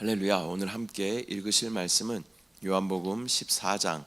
할렐루야. 오늘 함께 읽으실 말씀은 요한복음 14장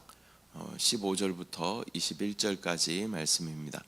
15절부터 21절까지 말씀입니다.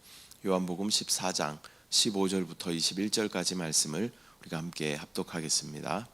요한복음 14장 15절부터 21절까지 말씀을 우리가 함께 합독하겠습니다.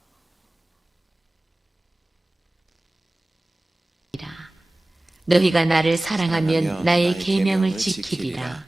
너희가 나를 사랑하면 나의 계명을 지키리라.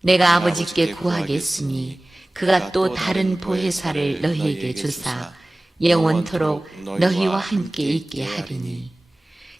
내가 아버지께 구하겠으니 그가 또 다른 보혜사를 너희에게 주사 영원토록 너희와 함께 있게 하리니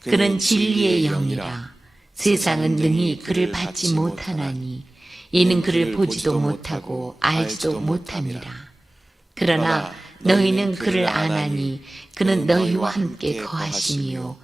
그는 진리의 영이라. 세상은 능히 그를 받지 못하나니 이는 그를 보지도 못하고 알지도 못함이라. 그러나 너희는 그를 아나니 그는 너희와 함께 거하시니요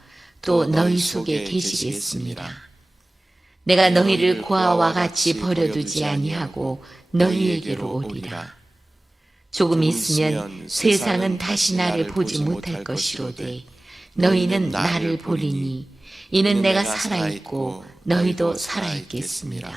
또 너희 속에 계시겠습니다. 내가 너희를 고아와 같이 버려두지 아니하고 너희에게로 오리라. 조금 있으면 세상은 다시 나를 보지 못할 것이로되 너희는 나를 보리니 이는 내가 살아있고 너희도 살아있겠습니다.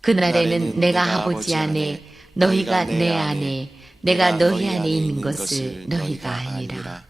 그날에는 내가 아버지 안에 너희가 내 안에 내가 너희 안에 있는 것을 너희가 아니라.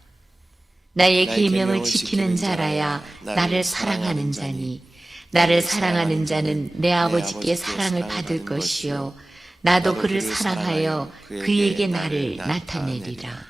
나의 계명을 지키는 자라야 나를 사랑하는 자니 나를 사랑하는 자는 내 아버지께 사랑을 받을 것이요 나도 그를 사랑하여 그에게 나를 나타내리라.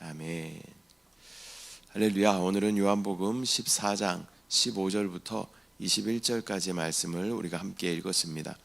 아멘. 할렐루야. 오늘은 요한복음 14장 15절부터 21절까지 말씀을 우리가 함께 읽었습니다.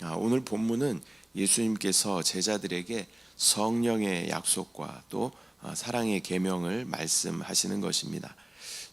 아, 오늘 본문은 예수님께서 제자들에게 성령의 약속과 또 아, 사랑의 계명을 말씀하시는 것입니다.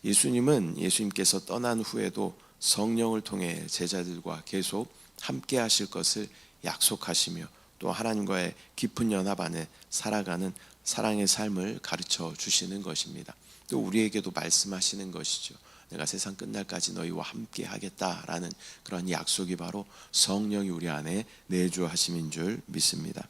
예수님은 예수님께서 떠난 후에도 성령을 통해 제자들과 계속 함께 하실 것을 약속하시며 또 하나님과의 깊은 연합 안에 살아가는 사랑의 삶을 가르쳐 주시는 것입니다. 또 우리에게도 말씀하시는 것이죠. 내가 세상 끝날까지 너희와 함께 하겠다라는 그런 약속이 바로 성령이 우리 안에 내주하심인 줄 믿습니다.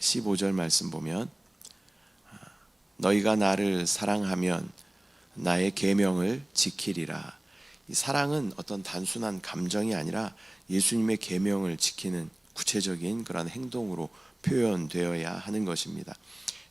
15절 말씀 보면 너희가 나를 사랑하면 나의 계명을 지키리라. 이 사랑은 어떤 단순한 감정이 아니라 예수님의 계명을 지키는 구체적인 그런 행동으로 표현되어야 하는 것입니다.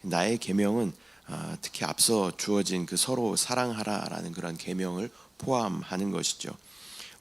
나의 계명은 아, 특히 앞서 주어진 그 서로 사랑하라라는 그런 계명을 포함하는 것이죠.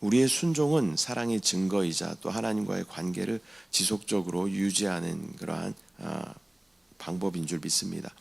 우리의 순종은 사랑의 증거이자 또 하나님과의 관계를 지속적으로 유지하는 그러한 아, 방법인 줄 믿습니다.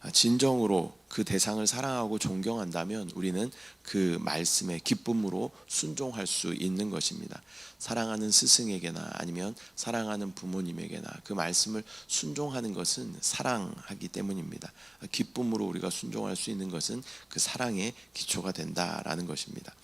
아, 진정으로 그 대상을 사랑하고 존경한다면 우리는 그 말씀에 기쁨으로 순종할 수 있는 것입니다. 사랑하는 스승에게나 아니면 사랑하는 부모님에게나 그 말씀을 순종하는 것은 사랑하기 때문입니다. 기쁨으로 우리가 순종할 수 있는 것은 그 사랑의 기초가 된다라는 것입니다.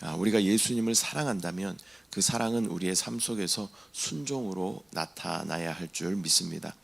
아, 우리가 예수님을 사랑한다면 그 사랑은 우리의 삶 속에서 순종으로 나타나야 할 줄 믿습니다.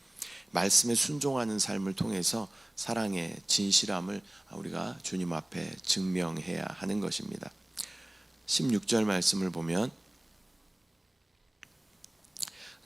말씀에 순종하는 삶을 통해서 사랑의 진실함을 우리가 주님 앞에 증명해야 하는 것입니다. 16절 말씀을 보면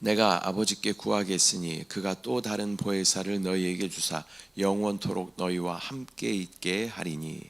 내가 아버지께 구하겠으니 그가 또 다른 보혜사를 너희에게 주사 영원토록 너희와 함께 있게 하리니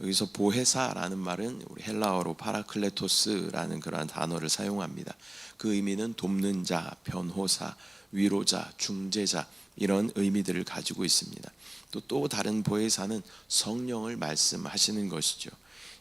여기서 보혜사라는 말은 우리 헬라어로 파라클레토스라는 그러한 단어를 사용합니다. 그 의미는 돕는 자, 변호사, 위로자, 중재자 이런 의미들을 가지고 있습니다. 또 또 다른 보혜사는 성령을 말씀하시는 것이죠.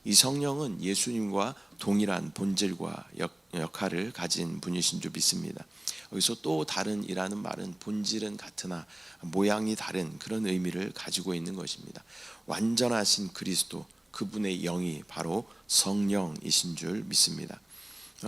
이 성령은 예수님과 동일한 본질과 역, 역할을 가진 분이신 줄 믿습니다. 여기서 또 다른이라는 말은 본질은 같으나 모양이 다른 그런 의미를 가지고 있는 것입니다. 완전하신 그리스도 그분의 영이 바로 성령이신 줄 믿습니다.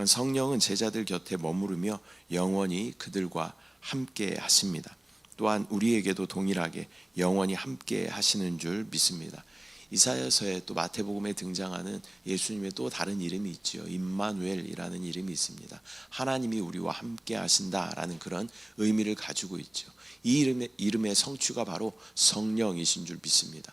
성령은 제자들 곁에 머무르며 영원히 그들과 함께 하십니다. 또한 우리에게도 동일하게 영원히 함께 하시는 줄 믿습니다. 이사야서에 또 마태복음에 등장하는 예수님의 또 다른 이름이 있지요. 임마누엘이라는 이름이 있습니다. 하나님이 우리와 함께 하신다라는 그런 의미를 가지고 있죠. 이 이름의 이름의 성취가 바로 성령이신 줄 믿습니다.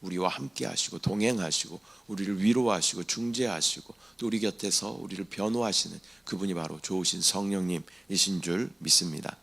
우리와 함께 하시고 동행하시고 우리를 위로하시고 중재하시고 또 우리 곁에서 우리를 변호하시는 그분이 바로 좋으신 성령님이신 줄 믿습니다.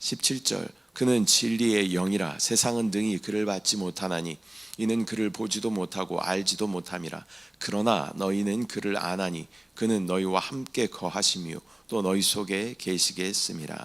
17절 그는 진리의 영이라 세상은 능히 그를 받지 못하나니 이는 그를 보지도 못하고 알지도 못함이라 그러나 너희는 그를 아나니 그는 너희와 함께 거하시며 또 너희 속에 계시겠음이라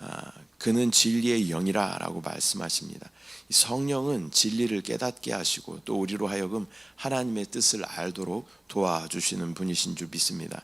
아, 그는 진리의 영이라라고 말씀하십니다. 이 성령은 진리를 깨닫게 하시고 또 우리로 하여금 하나님의 뜻을 알도록 도와주시는 분이신 줄 믿습니다.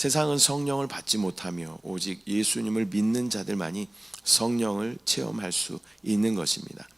세상은 성령을 받지 못하며 오직 예수님을 믿는 자들만이 성령을 체험할 수 있는 것입니다.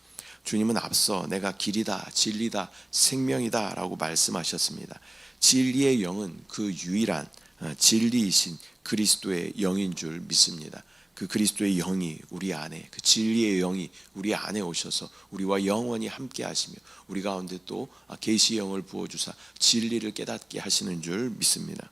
주님은 앞서 내가 길이다, 진리다, 생명이다 라고 말씀하셨습니다. 진리의 영은 그 유일한 어, 진리이신 그리스도의 영인 줄 믿습니다. 그 그리스도의 영이 우리 안에 그 진리의 영이 우리 안에 오셔서 우리와 영원히 함께 하시며 우리 가운데 또 아, 계시 영을 부어 주사 진리를 깨닫게 하시는 줄 믿습니다.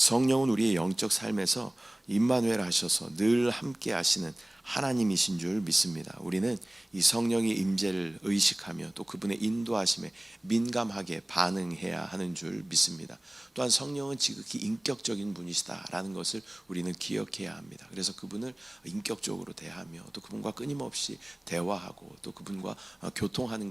성령은 우리의 영적 삶에서 임마누엘 하셔서 늘 함께 하시는 하나님이신 줄 믿습니다. 우리는 이 성령의 임재를 의식하며 또 그분의 인도하심에 민감하게 반응해야 하는 줄 믿습니다. 또한 성령은 지극히 인격적인 분이시다라는 것을 우리는 기억해야 합니다. 그래서 그분을 인격적으로 대하며 또 그분과 끊임없이 대화하고 또 그분과 어, 교통하는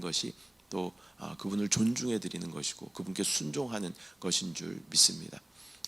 것이 또 어, 그분을 존중해 드리는 것이고 그분께 순종하는 것인 줄 믿습니다.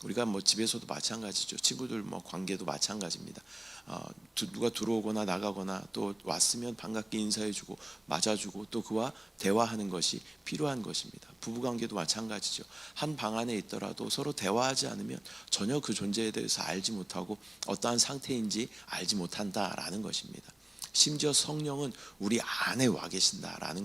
우리가 뭐 집에서도 마찬가지죠. 친구들 뭐 관계도 마찬가지입니다. 어, 두- 누가 들어오거나 나가거나 또 왔으면 반갑게 인사해주고 맞아주고 또 그와 대화하는 것이 필요한 것입니다. 부부 관계도 마찬가지죠. 한 방 안에 있더라도 서로 대화하지 않으면 전혀 그 존재에 대해서 알지 못하고 어떠한 상태인지 알지 못한다라는 것입니다. 심지어 성령은 우리 안에 와 계신다라는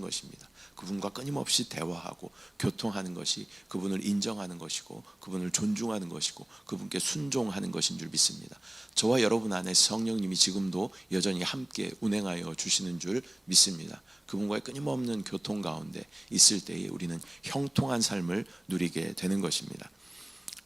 것입니다. 그분과 끊임없이 대화하고 교통하는 것이 그분을 인정하는 것이고 그분을 존중하는 것이고 그분께 순종하는 것인 줄 믿습니다. 저와 여러분 안에 성령님이 지금도 여전히 함께 운행하여 주시는 줄 믿습니다. 그분과의 끊임없는 교통 가운데 있을 때에 우리는 형통한 삶을 누리게 되는 것입니다.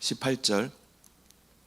18절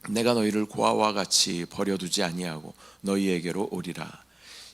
내가 너희를 고아와 같이 버려두지 아니하고 너희에게로 오리라.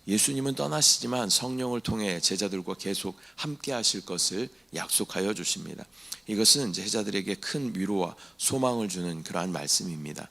예수님은 떠나시지만 성령을 통해 제자들과 계속 함께 하실 것을 약속하여 주십니다. 이것은 제자들에게 큰 위로와 소망을 주는 그러한 말씀입니다.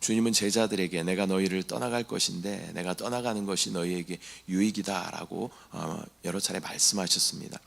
주님은 제자들에게 내가 너희를 떠나갈 것인데 내가 떠나가는 것이 너희에게 유익이다라고 어, 여러 차례 말씀하셨습니다.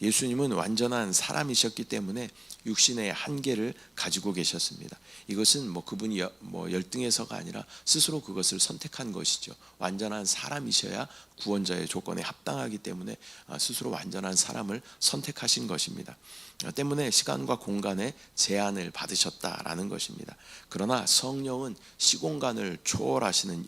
예수님은 완전한 사람이셨기 때문에 육신의 한계를 가지고 계셨습니다. 이것은 뭐 그분이 여- 뭐 열등해서가 아니라 스스로 그것을 선택한 것이죠. 완전한 사람이셔야 구원자의 조건에 합당하기 때문에 아, 스스로 완전한 사람을 선택하신 것입니다. 아, 때문에 시간과 공간의 제한을 받으셨다라는 것입니다. 그러나 성령은 시공간을 초월하시는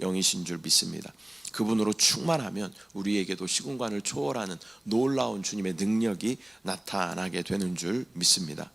영이신 줄 믿습니다. 그분으로 충만하면 우리에게도 시공간을 초월하는 놀라운 주님의 능력이 나타나게 되는 줄 믿습니다.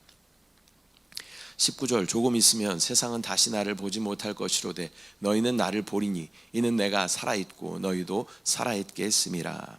19절 조금 있으면 세상은 다시 나를 보지 못할 것이로되 너희는 나를 보리니 이는 내가 살아 있고 너희도 살아 있겠음이라.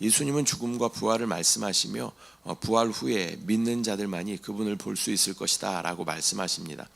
예수님은 죽음과 부활을 말씀하시며 어, 부활 후에 믿는 자들만이 그분을 볼 수 있을 것이다라고 말씀하십니다.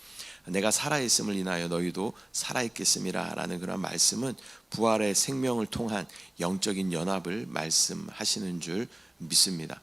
내가 살아 있음을 인하여 너희도 살아 있겠음이라 라는 그런 말씀은 부활의 생명을 통한 영적인 연합을 말씀하시는 줄 믿습니다.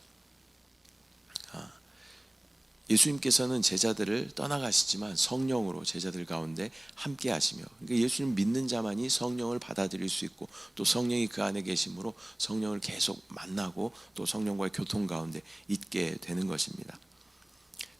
예수님께서는 제자들을 떠나가시지만 성령으로 제자들 가운데 함께 하시며 그러니까 예수님 믿는 자만이 성령을 받아들일 수 있고 또 성령이 그 안에 계심으로 성령을 계속 만나고 또 성령과의 교통 가운데 있게 되는 것입니다.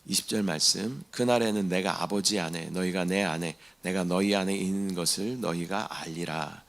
20절 말씀 그날에는 내가 아버지 안에 너희가 내 안에 내가 너희 안에 있는 것을 너희가 알리라.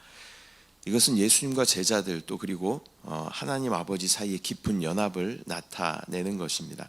이것은 예수님과 제자들 또 그리고 어, 하나님 아버지 사이의 깊은 연합을 나타내는 것입니다.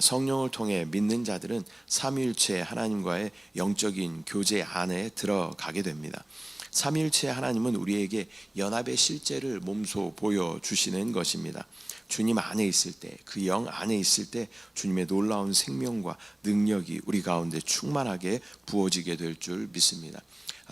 성령을 통해 믿는 자들은 삼위일체 하나님과의 영적인 교제 안에 들어가게 됩니다. 삼위일체 하나님은 우리에게 연합의 실제를 몸소 보여 주시는 것입니다. 주님 안에 있을 때, 그 영 안에 있을 때 주님의 놀라운 생명과 능력이 우리 가운데 충만하게 부어지게 될 줄 믿습니다.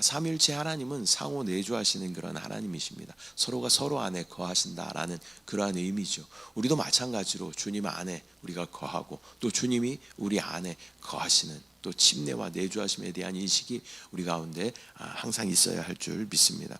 삼일체 하나님은 상호 내주하시는 그런 하나님이십니다. 서로가 서로 안에 거하신다라는 그러한 의미죠. 우리도 마찬가지로 주님 안에 우리가 거하고 또 주님이 우리 안에 거하시는 또 침례와 내주하심에 대한 인식이 우리 가운데 아, 항상 있어야 할 줄 믿습니다.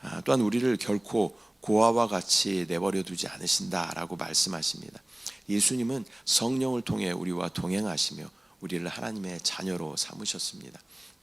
아, 또한 우리를 결코 고아와 같이 내버려 두지 않으신다라고 말씀하십니다. 예수님은 성령을 통해 우리와 동행하시며 우리를 하나님의 자녀로 삼으셨습니다.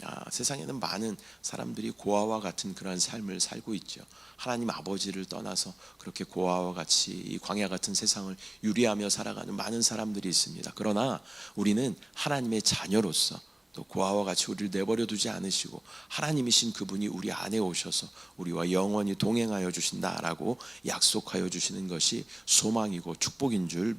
아, 세상에는 많은 사람들이 고아와 같은 그러한 삶을 살고 있죠. 하나님 아버지를 떠나서 그렇게 고아와 같이 이 광야 같은 세상을 유리하며 살아가는 많은 사람들이 있습니다. 그러나 우리는 하나님의 자녀로서 또 고아와 같이 우리를 내버려 두지 않으시고 하나님이신 그분이 우리 안에 오셔서 우리와 영원히 동행하여 주신다라고 약속하여 주시는 것이 소망이고 축복인 줄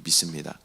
믿습니다.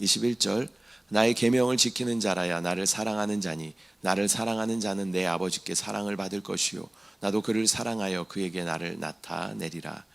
21절 나의 계명을 지키는 자라야 나를 사랑하는 자니 나를 사랑하는 자는 내 아버지께 사랑을 받을 것이요 나도 그를 사랑하여 그에게 나를 나타내리라.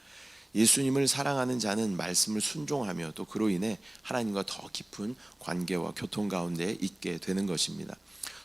예수님을 사랑하는 자는 말씀을 순종하며 또 그로 인해 하나님과 더 깊은 관계와 교통 가운데 있게 되는 것입니다.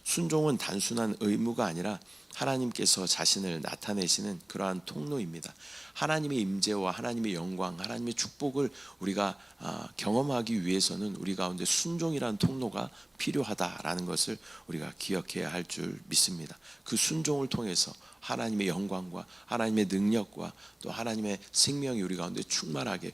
순종은 단순한 의무가 아니라 하나님께서 자신을 나타내시는 그러한 통로입니다. 하나님의 임재와 하나님의 영광, 하나님의 축복을 우리가 아, 경험하기 위해서는 우리 가운데 순종이라는 통로가 필요하다라는 것을 우리가 기억해야 할 줄 믿습니다. 그 순종을 통해서 하나님의 영광과 하나님의 능력과 또 하나님의 생명이 우리 가운데 충만하게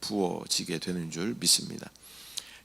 부어지게 되는 줄 믿습니다.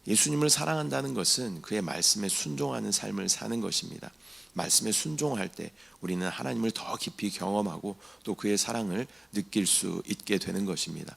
예수님을 사랑한다는 것은 그의 말씀에 순종하는 삶을 사는 것입니다. 말씀에 순종할 때 우리는 하나님을 더 깊이 경험하고 또 그의 사랑을 느낄 수 있게 되는 것입니다.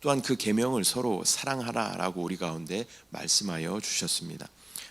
또한 그 계명을 서로 사랑하라라고 우리 가운데 말씀하여 주셨습니다.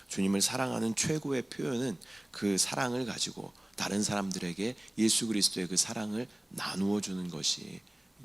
주님을 사랑하는 최고의 표현은 그 사랑을 가지고 다른 사람들에게 예수 그리스도의 그 사랑을 나누어 주는 것이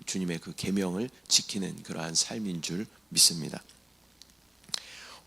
주님의 그 계명을 지키는 그러한 삶인 줄 믿습니다.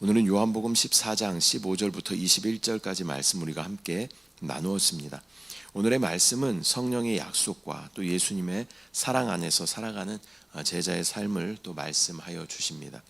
오늘은 요한복음 14장 15절부터 21절까지 말씀 우리가 함께 나누었습니다. 오늘의 말씀은 성령의 약속과 또 예수님의 사랑 안에서 살아가는 제자의 삶을 또 말씀하여 주십니다.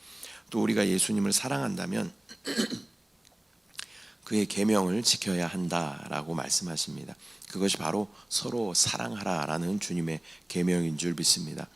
또 우리가 예수님을 사랑한다면 그의 계명을 지켜야 한다라고 말씀하십니다. 그것이 바로 서로 사랑하라라는 주님의 계명인 줄 믿습니다.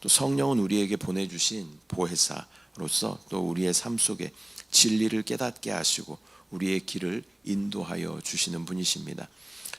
또 성령은 우리에게 보내주신 보혜사로서 또 우리의 삶 속에 진리를 깨닫게 하시고 우리의 길을 인도하여 주시는 분이십니다.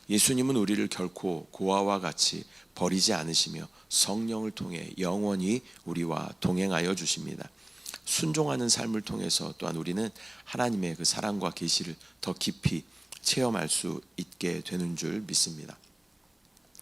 예수님은 우리를 결코 고아와 같이 버리지 않으시며 성령을 통해 영원히 우리와 동행하여 주십니다. 순종하는 삶을 통해서 또한 우리는 하나님의 그 사랑과 계시를 더 깊이 체험할 수 있게 되는 줄 믿습니다.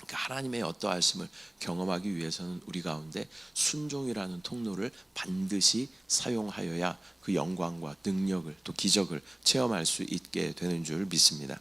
그러니까 하나님의 어떠하심을 경험하기 위해서는 우리 가운데 순종이라는 통로를 반드시 사용하여야 그 영광과 능력을 또 기적을 체험할 수 있게 되는 줄 믿습니다.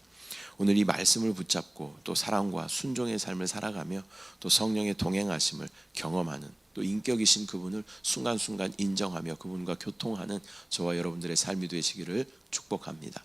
오늘 이 말씀을 붙잡고 또 사랑과 순종의 삶을 살아가며 또 성령의 동행하심을 경험하는 또 인격이신 그분을 순간순간 인정하며 그분과 교통하는 저와 여러분들의 삶이 되시기를 축복합니다.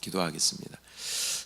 기도하겠습니다.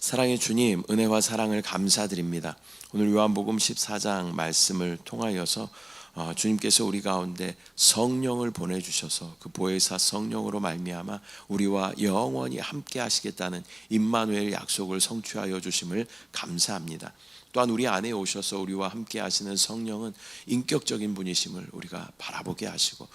사랑의 주님, 은혜와 사랑을 감사드립니다. 오늘 요한복음 14장 말씀을 통하여서 어, 주님께서 우리 가운데 성령을 보내주셔서 그 보혜사 성령으로 말미암아 우리와 영원히 함께 하시겠다는 임마누엘 약속을 성취하여 주심을 감사합니다. 또한 우리 안에 오셔서 우리와 함께 하시는 성령은 인격적인 분이심을 우리가 바라보게 하시고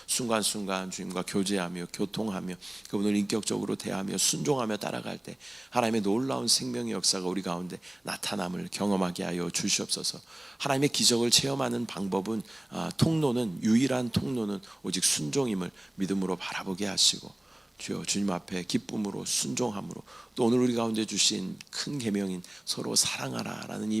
순간순간 주님과 교제하며 교통하며 그분을 인격적으로 대하며 순종하며 따라갈 때 하나님의 놀라운 생명의 역사가 우리 가운데 나타남을 경험하게 하여 주시옵소서. 하나님의 기적을 체험하는 방법은 아, 통로는 유일한 통로는 오직 순종임을 믿음으로 바라보게 하시고 주여 주님 앞에 기쁨으로 순종함으로 또 오늘 우리 가운데 주신 큰 계명인 서로 사랑하라라는 이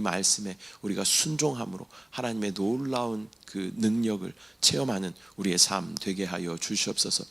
말씀에 우리가 순종함으로 하나님의 놀라운 그 능력을 체험하는 우리의 삶 되게 하여 주시옵소서.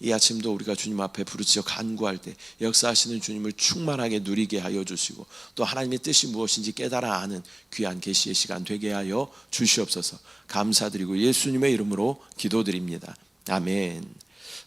이 아침도 우리가 주님 앞에 부르짖어 간구할 때 역사하시는 주님을 충만하게 누리게 하여 주시고 또 하나님의 뜻이 무엇인지 깨달아 아는 귀한 계시의 시간 되게 하여 주시옵소서. 감사드리고 예수님의 이름으로 기도드립니다. 아멘.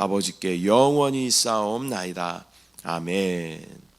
아버지께 영원히 쌓옵나이다. 아멘.